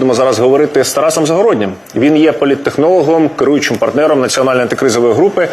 будемо зараз говорити з Тарасом Загороднім. Він є політтехнологом, керуючим партнером національної антикризової групи.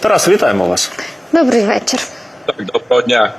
Тарас, вітаємо вас. Добрий вечір. Так, доброго дня.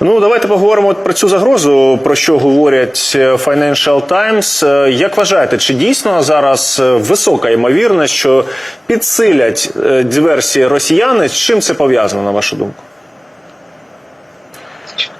Ну, давайте поговоримо про цю загрозу, про що говорять е, Financial Times. Е, Як вважаєте, чи дійсно зараз е, висока ймовірність, що підсилять диверсії росіяни? З чим це пов'язано, на вашу думку?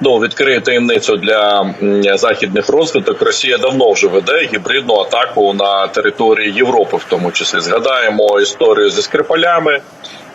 Ну, відкриє таємницю для західних розвиток. Росія давно вже веде гібридну атаку на території Європи, в тому числі. Згадаємо історію зі Скрипалями.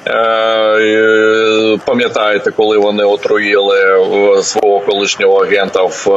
Е, е, Пам'ятаєте, коли вони отруїли е, свого колишнього агента в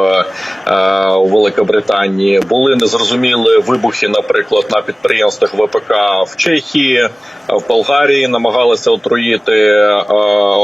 Великобританії? Були незрозуміли вибухи, наприклад, на підприємствах ВПК в Чехії, в Болгарії намагалися отруїти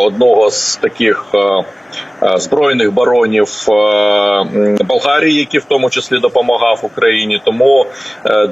одного з таких. збройних баронів Болгарії, який в тому числі допомагав Україні. Тому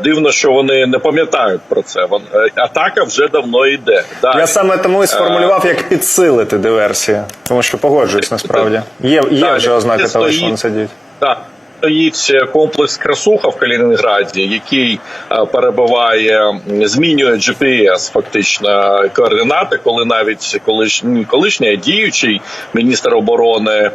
дивно, що вони не пам'ятають про це. Атака вже давно йде. Я саме тому і сформулював, як підсилити диверсію, тому що погоджуюсь насправді. Є, є вже ознаки того, що вони сидять. Так. Стоїть комплекс Красуха в Калінінграді, який е, перебуває, змінює GPS, фактично координати, коли навіть колишній колишній діючий міністр оборони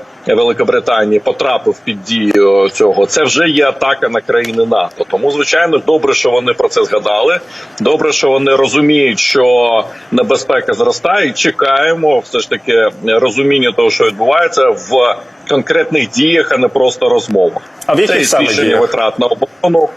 Великобританії потрапив під дію цього. Це вже є атака на країни НАТО. Тому, звичайно, добре, що вони про це згадали. Добре, що вони розуміють, що небезпека зростає. Чекаємо все ж таки розуміння того, що відбувається в конкретних діях, а не просто розмовах. А в яких це саме діях? витрат на оборону.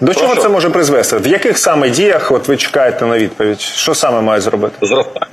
До чого Прошу. це може призвести? В яких саме діях от ви чекаєте на відповідь? Що саме має зробити? зростання.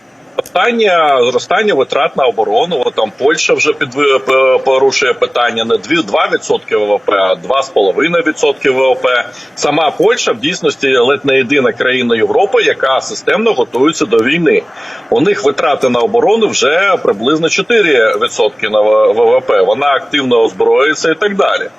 Зростання, зростання витрат на оборону. Там Польща вже підви- п- порушує питання не 2, 2% ВВП, а 2,5% ВВП. Сама Польща в дійсності ледь не єдина країна Європи, яка системно готується до війни. У них витрати на оборону вже приблизно 4% на ВВП. Вона активно озброюється і так далі.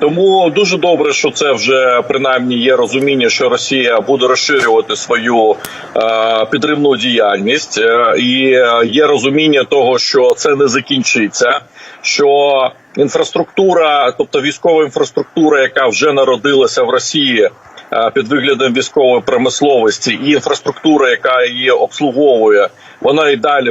Тому дуже добре, що це вже принаймні є розуміння, що Росія буде розширювати свою е, підривну діяльність, е, е, є розуміння того, що це не закінчиться. Що інфраструктура, тобто військова інфраструктура, яка вже народилася в Росії е, під виглядом військової промисловості, і інфраструктура, яка її обслуговує, вона і далі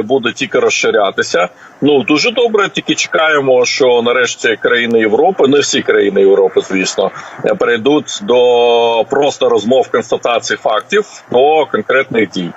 буде тільки розширятися. Ну дуже добре. Тільки чекаємо, що нарешті країни Європи, не всі країни Європи, звісно, перейдуть до просто розмов констатацій фактів до конкретних дій.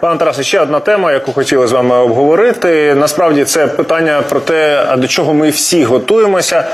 Пане Тарасе, ще одна тема, яку хотіли з вами обговорити. Насправді це питання про те, до чого ми всі готуємося.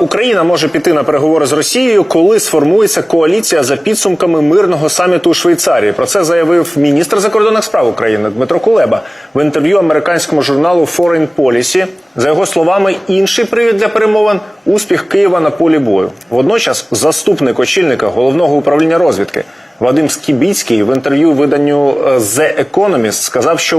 Україна може піти на переговори з Росією, коли сформується коаліція за підсумками мирного саміту у Швейцарії. Про це заявив міністр закордонних справ України Дмитро Кулеба в інтерв'ю американському журналу Foreign Policy. За його словами, інший привід для перемовин успіх Києва на полі бою. Водночас, заступник очільника головного управління розвідки. Вадим Скібіцький в інтерв'ю виданню е, The Economist сказав, що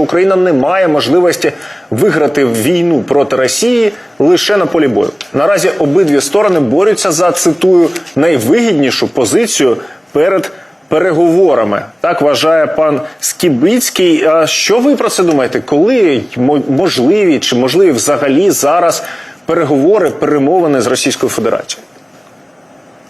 Україна не має можливості виграти війну проти Росії лише на полі бою. Наразі обидві сторони борються за цитую найвигіднішу позицію перед переговорами. Так вважає пан Скібіцький. А що ви про це думаєте? Коли мо- можливі чи можливі взагалі зараз переговори, перемовини з Російською Федерацією?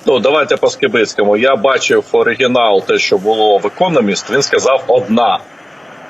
Ну давайте по Скибицькому. Я бачив оригінал, те, що було в економіст. Він сказав одна.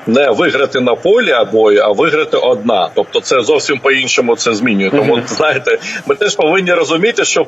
Не виграти на полі бою, а виграти одна. Тобто, це зовсім по-іншому це змінює. Тому знаєте, ми теж повинні розуміти, що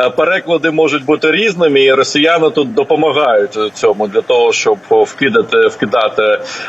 е, переклади можуть бути різними, і росіяни тут допомагають цьому для того, щоб вкидати вкидати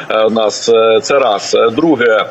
е, нас. Е, Це раз. Друге,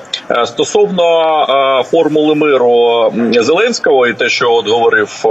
стосовно формули миру Зеленського, і те, що от говорив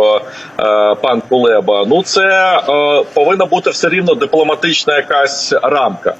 пан Кулеба, ну це повинна бути все рівно дипломатична якась рамка.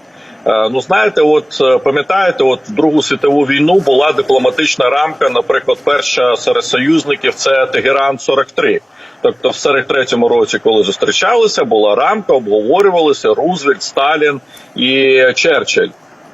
Е, Ну, знаєте, от е, пам'ятаєте, от в Другу світову війну була дипломатична рамка. Наприклад, перша серед союзників це Тегеран 43 Тобто, в 43-му році, коли зустрічалися, була рамка, обговорювалися Рузвельт, Сталін і Черчилль.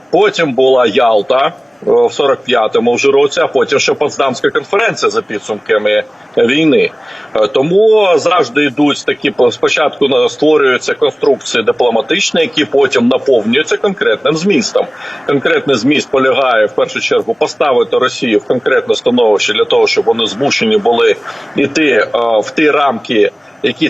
Потім була Ялта в 45-му вже році, а потім ще Потсдамська конференція за підсумками війни. Е, Тому завжди йдуть такі по- спочатку створюються конструкції дипломатичні, які потім наповнюються конкретним змістом. Конкретний зміст полягає в першу чергу поставити Росію в конкретне становище для того, щоб вони змушені були йти е, в ті рамки. які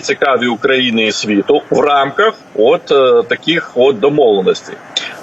цікаві Україні і світу, в рамках от е, таких от домовленостей.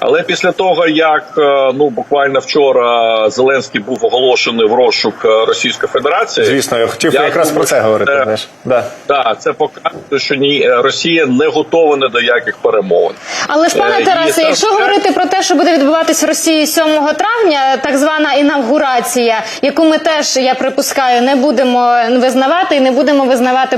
Але після того, як е, ну буквально вчора Зеленський був оголошений в розшук е, Російської Федерації, Звісно, я хотів Я якраз про це говорити. це- Знаєш. Да. так, це показує, що ні е, Росія не готова ні до яких перемовин. Але ж пане Тарасе, це- якщо говорити про те, що буде відбуватись в Росії 7 травня, так звана інавгурація, яку ми теж я припускаю, не будемо визнавати і не будемо визнавати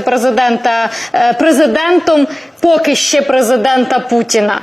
президента президентом, поки ще президента Путіна.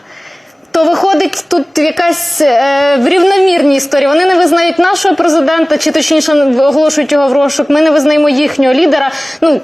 То виходить тут якась е, в рівномірній історії. Вони не визнають нашого президента, чи точніше оголошують його в розшук. Ми не визнаємо їхнього лідера. Ну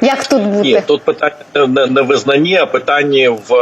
як тут бути? Ні, тут питання не, не визнання, а питання в,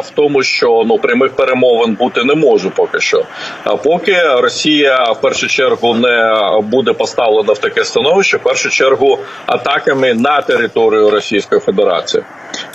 в тому, що ну прямих перемовин бути не може поки що. А поки Росія в першу чергу не буде поставлена в таке становище, в першу чергу атаками на територію Російської Федерації.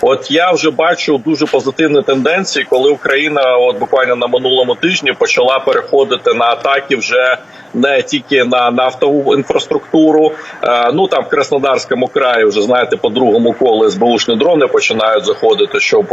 От я вже бачу дуже позитивні тенденції, коли Україна, от буквально на минулому тижні, почала переходити на атаки вже не тільки на нафтову інфраструктуру. Е, Ну там в Краснодарському краї вже знаєте, по другому колу СБУшні дрони починають заходити, щоб.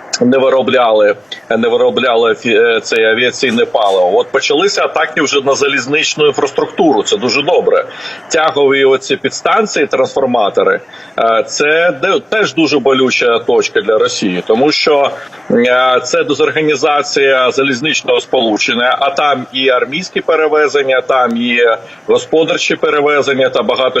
Не виробляли, не виробляли е, цей авіаційне паливо. От почалися атаки вже на залізничну інфраструктуру. Це дуже добре. Тягові оці підстанції, трансформатори. е, Це теж дуже болюча точка для Росії, тому що е, це дезорганізація залізничного сполучення, а там і армійські перевезення, там і господарчі перевезення та багато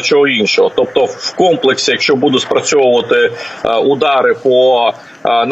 чого іншого. Тобто, в комплексі, якщо будуть спрацьовувати удари по е,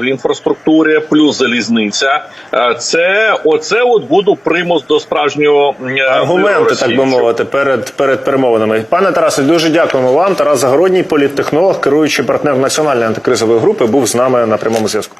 нафтогазовій інфраструктурі, плюс залізниця, е, це оце от буде примус до справжнього е, Аргументи, так би мовити, перед, перед перемовинами. Пане Тарасе, дуже дякуємо вам. Тарас Загородній, політтехнолог, керуючий партнер національної антикризової групи, був з нами на прямому зв'язку.